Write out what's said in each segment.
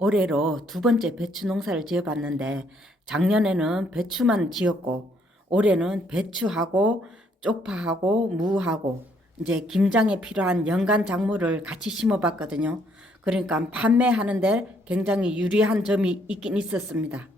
올해로 두 번째 배추 농사를 지어봤는데 작년에는 배추만 지었고 올해는 배추하고 쪽파하고 무하고 이제 김장에 필요한 연간 작물을 같이 심어봤거든요. 그러니까 판매하는데 굉장히 유리한 점이 있긴 있었습니다.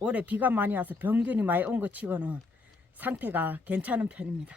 올해 비가 많이 와서 병균이 많이 온 것 치고는 상태가 괜찮은 편입니다.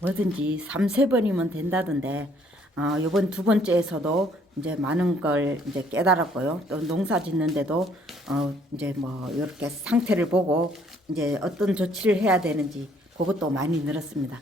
뭐든지 3, 세 번이면 된다던데 어, 이번 두 번째에서도 이제 많은 걸 이제 깨달았고요. 또 농사 짓는데도 어, 이제 뭐 이렇게 상태를 보고 이제 어떤 조치를 해야 되는지 그것도 많이 늘었습니다.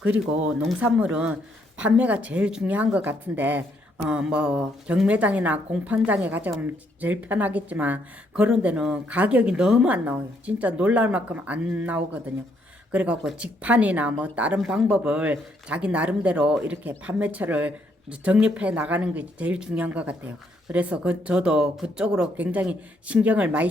그리고 농산물은 판매가 제일 중요한 것 같은데 어 뭐 경매장이나 공판장에 가져가면 제일 편하겠지만 그런 데는 가격이 너무 안 나와요. 진짜 놀랄 만큼 안 나오거든요. 그래갖고 직판이나 뭐 다른 방법을 자기 나름대로 이렇게 판매처를 정립해 나가는 게 제일 중요한 것 같아요. 그래서 그 저도 그쪽으로 굉장히 신경을 많이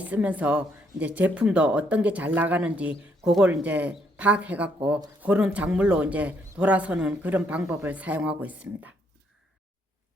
쓰면서 이제 제품도 어떤 게 잘 나가는지 그걸 이제 파악해 갖고 그런 작물로 이제 돌아서는 그런 방법을 사용하고 있습니다.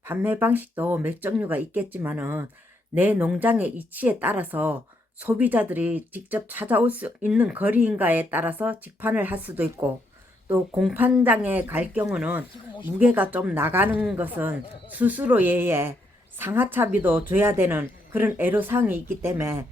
판매 방식도 몇 종류가 있겠지만은 내 농장의 위치에 따라서 소비자들이 직접 찾아올 수 있는 거리인가에 따라서 직판을 할 수도 있고 또 공판장에 갈 경우는 무게가 좀 나가는 것은 스스로 얘에 상하차비도 줘야 되는 그런 애로사항이 있기 때문에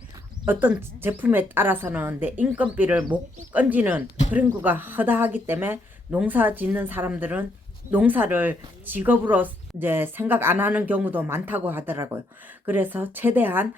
어떤 제품에 따라서는 내 인건비를 못 건지는 그런 거가 허다하기 때문에 농사 짓는 사람들은 농사를 직업으로 이제 생각 안 하는 경우도 많다고 하더라고요. 그래서 최대한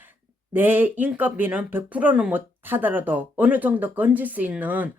내 인건비는 100%는 못 하더라도 어느 정도 건질 수 있는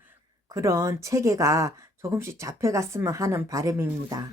그런 체계가 조금씩 잡혀갔으면 하는 바람입니다.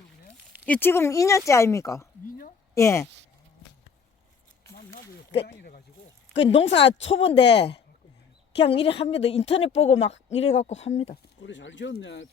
이 지금 2년째 아닙니까? 2년? 예. 그- 그 농사 초보인데 그냥 이래 합니다. 인터넷 보고 막 이래 갖고 합니다. 그래 잘 지었네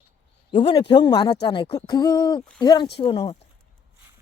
요번에 병 많았잖아요. 그, 그, 얘랑 치고는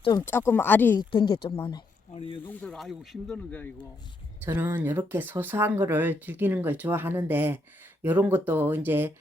좀 조금 알이 된 게 좀 많아요. 아니 이 농사를 아이고 힘드는데 이거 저는 이렇게 소소한 거를 즐기는 걸 좋아하는데 이런 것도 이제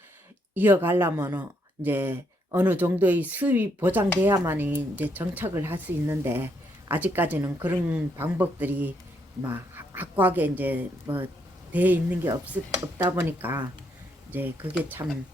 이어가려면 이제 어느 정도의 수입이 보장돼야만이 이제 정착을 할 수 있는데 아직까지는 그런 방법들이 막 확고하게 이제 뭐 돼 있는 게 없, 없다 보니까 이제 그게 참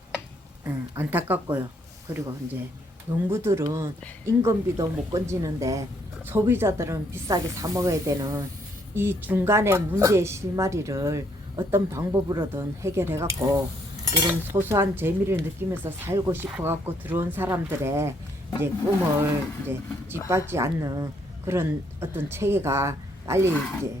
예, 안타깝고요. 그리고 이제 농부들은 인건비도 못 건지는데 소비자들은 비싸게 사 먹어야 되는 이 중간에 문제의 실마리를 어떤 방법으로든 해결해 갖고 이런 소소한 재미를 느끼면서 살고 싶어 갖고 들어온 사람들의 이제 꿈을 이제 짓밟지 않는 그런 어떤 체계가 빨리 이제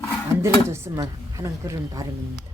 만들어졌으면 하는 그런 바람입니다.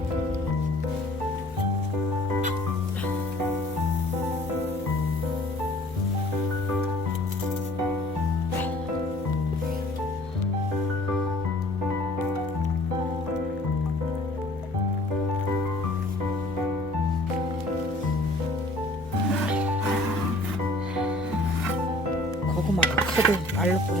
고구마가 커도 알로 뿌려.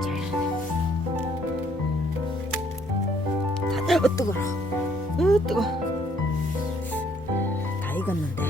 잘. 다, 어, 뜨거라. 어, 뜨거. 다 익었는데.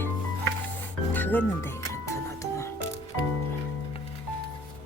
타겠는데.